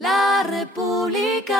La República.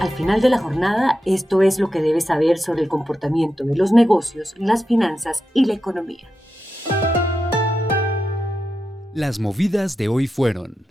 Al final de la jornada, esto es lo que debes saber sobre el comportamiento de los negocios, las finanzas y la economía. Las movidas de hoy fueron.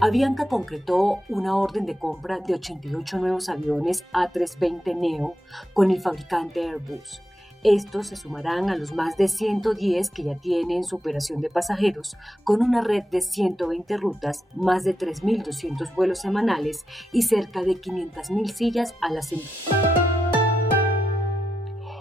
Avianca concretó una orden de compra de 88 nuevos aviones A320 Neo con el fabricante Airbus. Estos se sumarán a los más de 110 que ya tienen su operación de pasajeros, con una red de 120 rutas, más de 3.200 vuelos semanales y cerca de 500.000 sillas a la semana.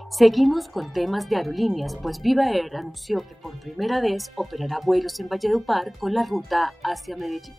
Seguimos con temas de aerolíneas, pues Viva Air anunció que por primera vez operará vuelos en Valledupar con la ruta hacia Medellín.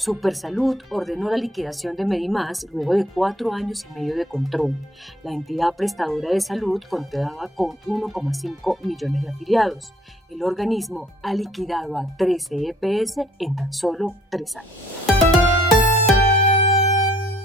Supersalud ordenó la liquidación de Medimás luego de cuatro años y medio de control. La entidad prestadora de salud contaba con 1,5 millones de afiliados. El organismo ha liquidado a 13 EPS en tan solo tres años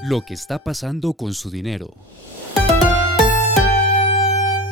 lo que está pasando con su dinero.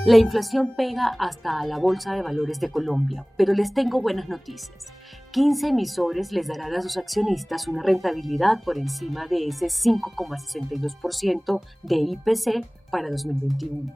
La inflación pega hasta a la Bolsa de Valores de Colombia, pero les tengo buenas noticias. 15 emisores les darán a sus accionistas una rentabilidad por encima de ese 5,62% de IPC para 2021.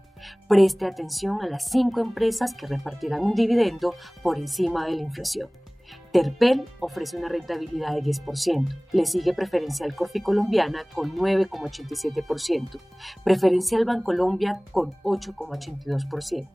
Preste atención a las 5 empresas que repartirán un dividendo por encima de la inflación. Terpel ofrece una rentabilidad de 10%. Le sigue Preferencial Corfi Colombiana con 9,87%. Preferencial Bancolombia con 8,82%.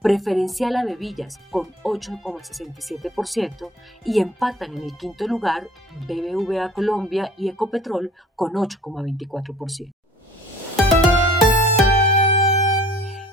Preferencial Avevillas con 8,67% y empatan en el quinto lugar BBVA Colombia y Ecopetrol con 8,24%.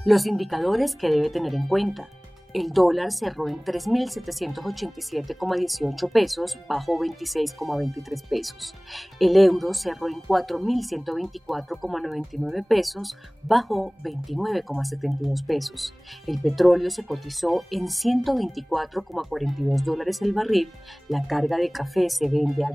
Los indicadores que debe tener en cuenta. El dólar cerró en 3.787,18 pesos, bajó 26,23 pesos. El euro cerró en 4.124,99 pesos, bajó 29,72 pesos. El petróleo se cotizó en 124,42 dólares el barril. La carga de café se vende a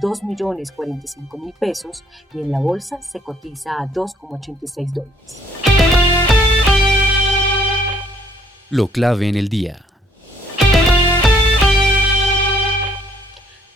2.045.000 pesos y en la bolsa se cotiza a 2,86 dólares lo clave en el día.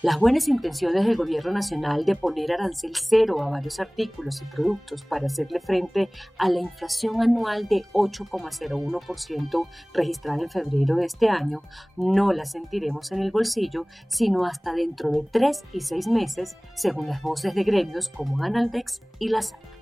Las buenas intenciones del gobierno nacional de poner arancel cero a varios artículos y productos para hacerle frente a la inflación anual de 8,01% registrada en febrero de este año no las sentiremos en el bolsillo, sino hasta dentro de tres y seis meses, según las voces de gremios como Analdex y la SAC.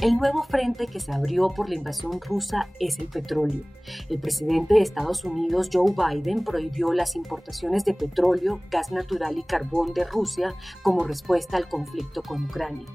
El nuevo frente que se abrió por la invasión rusa es el petróleo. El presidente de Estados Unidos, Joe Biden, prohibió las importaciones de petróleo, gas natural y carbón de Rusia como respuesta al conflicto con Ucrania.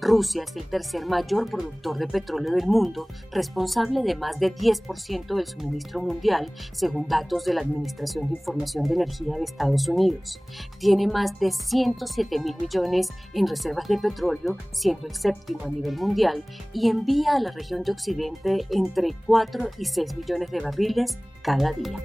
Rusia es el tercer mayor productor de petróleo del mundo, responsable de más de 10% del suministro mundial, según datos de la Administración de Información de Energía de Estados Unidos. Tiene más de 107 mil millones en reservas de petróleo, siendo el séptimo a nivel mundial y envía a la región de Occidente entre 4 y 6 millones de barriles cada día.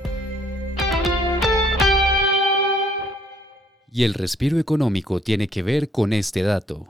Y el respiro económico tiene que ver con este dato.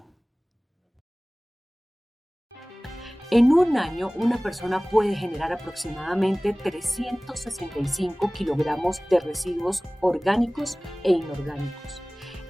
En un año, una persona puede generar aproximadamente 365 kilogramos de residuos orgánicos e inorgánicos.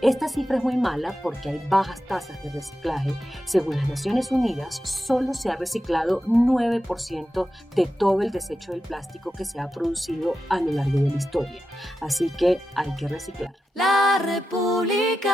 Esta cifra es muy mala porque hay bajas tasas de reciclaje. Según las Naciones Unidas, solo se ha reciclado 9% de todo el desecho del plástico que se ha producido a lo largo de la historia. Así que hay que reciclar. La República.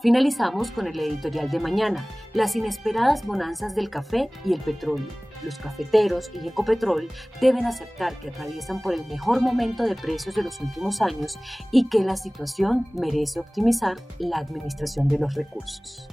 Finalizamos con el editorial de mañana, las inesperadas bonanzas del café y el petróleo. Los cafeteros y Ecopetrol deben aceptar que atraviesan por el mejor momento de precios de los últimos años y que la situación merece optimizar la administración de los recursos.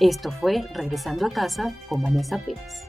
Esto fue Regresando a casa con Vanessa Pérez.